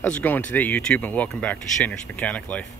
How's it going today YouTube and welcome back to Shaner's Mechanic Life.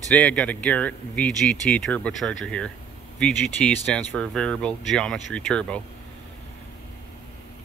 Today I got a Garrett VGT turbocharger here. VGT stands for Variable Geometry Turbo.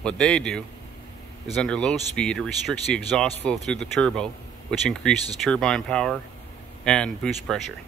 What they do is under low speed it restricts the exhaust flow through the turbo which increases turbine power and boost pressure.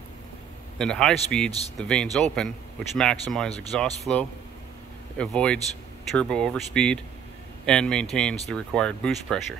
Then at high speeds the vanes open which maximizes exhaust flow, avoids turbo overspeed, and maintains the required boost pressure.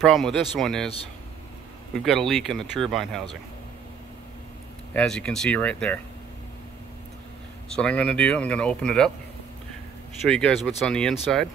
Problem with this one is we've got a leak in the turbine housing. As you can see right there. So what I'm going to do, I'm going to open it up, show you guys what's on the inside,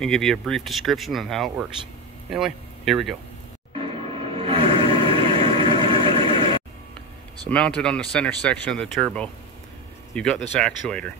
and give you a brief description on how it works. Anyway, here we go. So mounted on the center section of the turbo, you've got this actuator.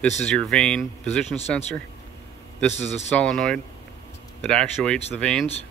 This is your vane position sensor. This is a solenoid that actuates the vanes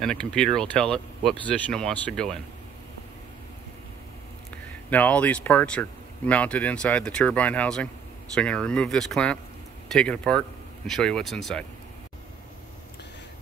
and the computer will tell it what position it wants to go in. Now all these parts are mounted inside the turbine housing. So I'm going to remove this clamp, take it apart, and show you what's inside.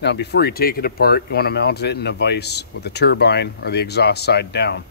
Now before you take it apart, you want to mount it in a vise with the turbine or the exhaust side down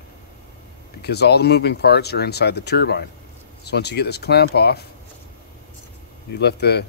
because all the moving parts are inside the turbine. So once you get this clamp off, you lift the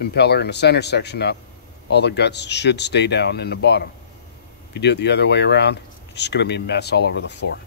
impeller in the center section up, all the guts should stay down in the bottom. If you do it the other way around, it's just going to be a mess all over the floor.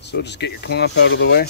So just get your clamp out of the way.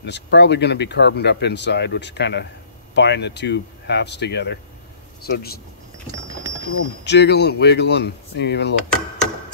And it's probably going to be carboned up inside, which kind of bind the two halves together. So just a little jiggle and wiggle and even a little,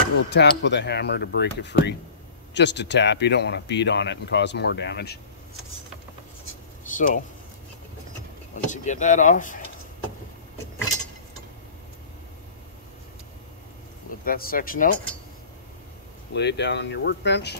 a little tap with a hammer to break it free. Just a tap, you don't want to beat on it and cause more damage. So, once you get that off, lift that section out, lay it down on your workbench.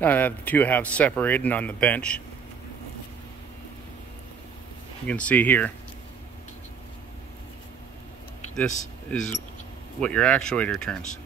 Now I have the two halves separated on the bench. You can see here, this is what your actuator turns.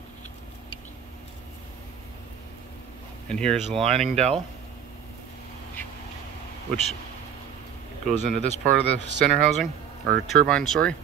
And here's the lining dowel, which goes into this part of the center housing, or turbine, sorry.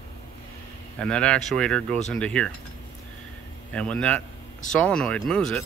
And that actuator goes into here. And when that solenoid moves it,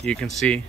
you can see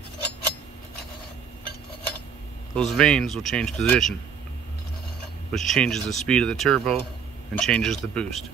those vanes will change position, which changes the speed of the turbo and changes the boost.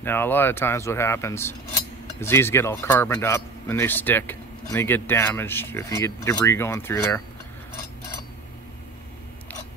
Now a lot of times what happens is these get all carboned up and they stick and they get damaged if you get debris going through there.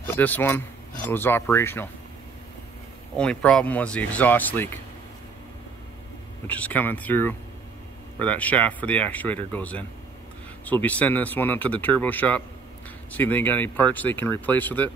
But this one was operational. Only problem was the exhaust leak, which is coming through where that shaft for the actuator goes in. So we'll be sending this one up to the turbo shop, see if they got any parts they can replace with it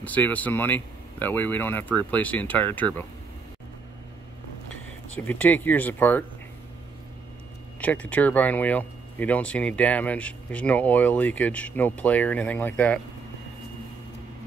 and save us some money. That way we don't have to replace the entire turbo. So if you take yours apart, check the turbine wheel. You don't see any damage. There's no oil leakage, no play or anything like that.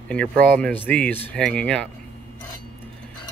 And your problem is these hanging up.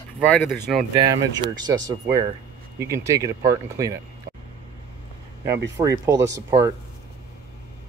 Provided there's no damage or excessive wear, you can take it apart and clean it. Now before you pull this apart,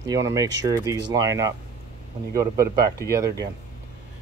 you want to make sure these line up when you go to put it back together again.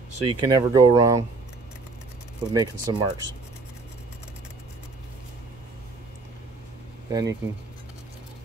So you can never go wrong with making some marks. Then you can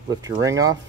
lift your ring off.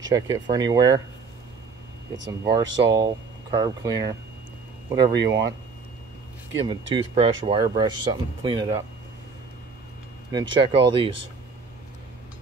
Check it for any wear. Get some Varsol, carb cleaner, whatever you want. Give them a toothbrush, wire brush, something, clean it up. And then check all these.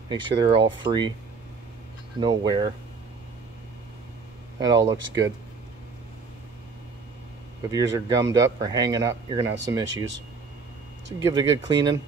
Make sure they're all free, no wear. That all looks good. If yours are gummed up or hanging up, you're gonna have some issues. So give it a good cleaning,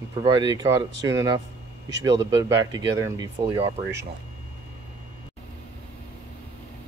and provided you caught it soon enough, you should be able to put it back together and be fully operational.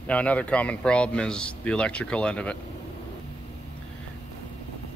Now another common problem is the electrical end of it.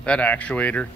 That actuator,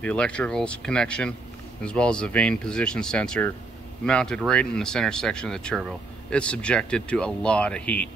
the electrical connection, as well as the vane position sensor mounted right in the center section of the turbo. It's subjected to a lot of heat.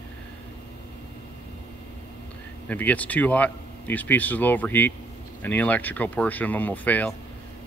If it gets too hot, these pieces will overheat and the electrical portion of them will fail.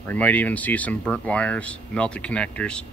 Or you might even see some burnt wires, melted connectors.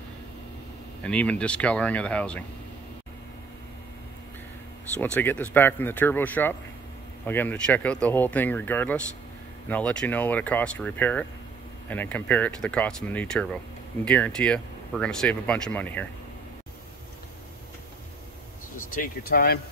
and even discoloring of the housing. So once I get this back from the turbo shop, I'll get them to check out the whole thing regardless, and I'll let you know what it costs to repair it, and then compare it to the cost of the new turbo. I can guarantee you, we're gonna save a bunch of money here. So just take your time.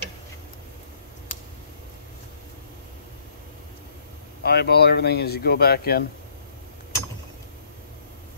Eyeball everything as you go back in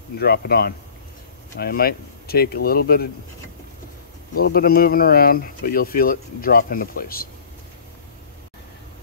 and drop it on. I might take a little bit of a little bit of moving around, but you'll feel it drop into place.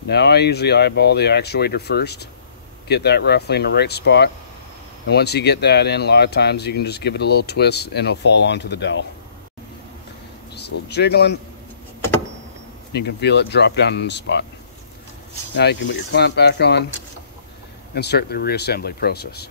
Now I usually eyeball the actuator first, get that roughly in the right spot, and once you get that in, a lot of times you can just give it a little twist and it'll fall onto the dowel. Just a little jiggling, you can feel it drop down in the spot. Now you can put your clamp back on and start the reassembly process.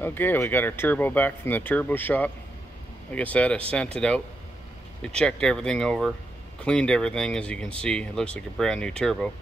Okay, we got our turbo back from the turbo shop. Like I said, I sent it out. We checked everything over, cleaned everything as you can see. It looks like a brand new turbo.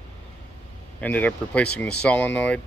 Ended up replacing the solenoid,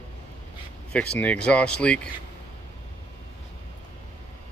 fixing the exhaust leak.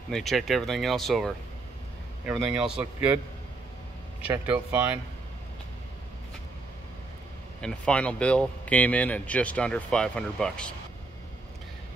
And they checked everything else over. Everything else looked good. Checked out fine. And the final bill came in at just under 500 bucks.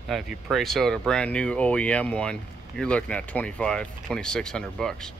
Now if you price out a brand new OEM one, you're looking at 25, 2600 bucks.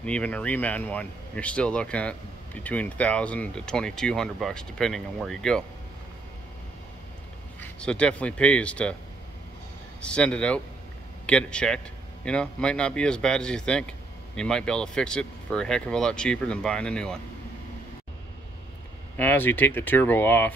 And even a reman one, you're still looking at between 1000 to 2200 bucks depending on where you go. So it definitely pays to send it out, get it checked. You know, might not be as bad as you think. You might be able to fix it for a heck of a lot cheaper than buying a new one. Now, as you take the turbo off,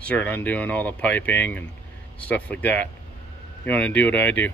start undoing all the piping and stuff like that. You want to do what I do.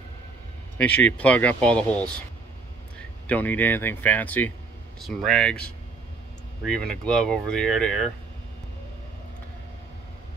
Make sure you plug up all the holes. Don't need anything fancy. Some rags or even a glove over the air to air.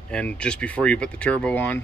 And just before you put the turbo on,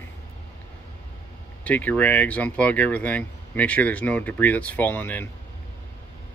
take your rags, unplug everything, make sure there's no debris that's fallen in.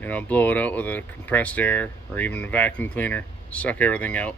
You know, blow it out with a compressed air or even a vacuum cleaner, suck everything out.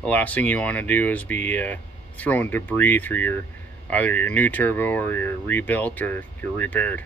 The last thing you want to do is be uh, throwing debris through your either your new turbo or your rebuilt or your repaired.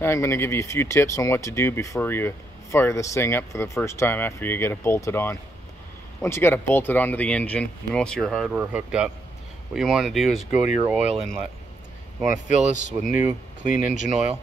Now I'm going to give you a few tips on what to do before you fire this thing up for the first time after you get it bolted on. Once you got it bolted onto the engine and most of your hardware hooked up, what you want to do is go to your oil inlet. You want to fill this with new clean engine oil.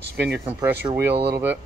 Spin your compressor wheel a little bit.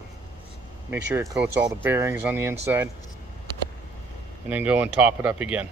Make sure it coats all the bearings on the inside and then go and top it up again.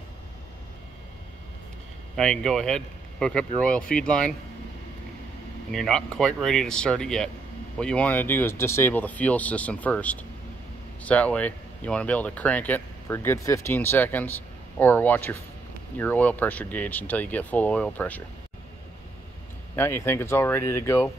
Now you can go ahead, hook up your oil feed line, and you're not quite ready to start it yet. What you want to do is disable the fuel system first. So that way you want to be able to crank it for a good 15 seconds or watch your, your oil pressure gauge until you get full oil pressure. Now you think it's all ready to go,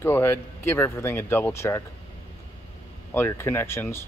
go ahead, give everything a double check. All your connections,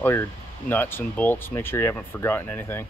all your nuts and bolts, make sure you haven't forgotten anything.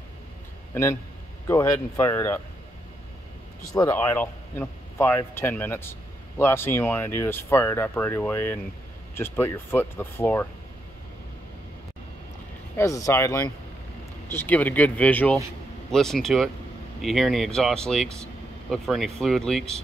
And then go ahead and fire it up. Just let it idle, you know, five, ten minutes. Last thing you want to do is fire it up right away and just put your foot to the floor. As it's idling, just give it a good visual, listen to it. Do you hear any exhaust leaks? Look for any fluid leaks.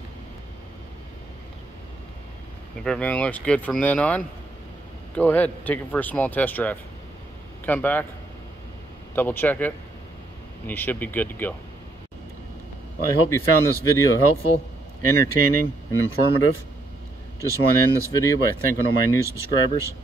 If everything looks good from then on, go ahead, take it for a small test drive come back, double check it, and you should be good to go. Well, I hope you found this video helpful, entertaining, and informative. Just want to end this video by thanking all my new subscribers.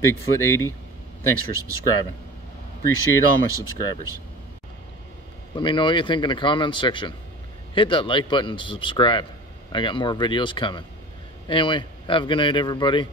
Bigfoot80, thanks for subscribing. Appreciate all my subscribers. Let me know what you think in the comments section. Hit that like button to subscribe. I got more videos coming. Anyway, have a good night everybody.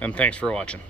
And thanks for watching.